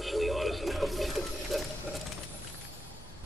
an emotionally honest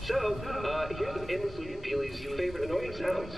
so, uh, here's endlessly Peely's favorite annoying sounds.